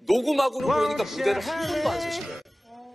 녹음하고는 그러니까 무대를 한 번도 안 쓰신 거예요.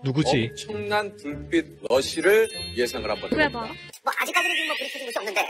누구지? 엄청난 불빛 러쉬를 예상을 한번 해봐. 뭐 아직까지는 지금 뭐 그렇게 된 것이 없는데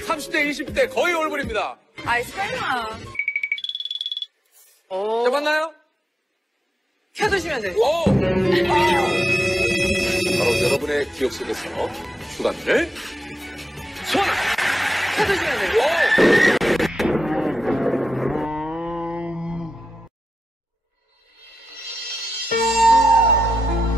30대, 20대 거의 얼굴입니다. 아이 설마. 오. 자, 맞나요? 켜두시면 돼. 오! 바로 여러분의 기억 속에서 주간을 소환! 켜두시면 돼. 오!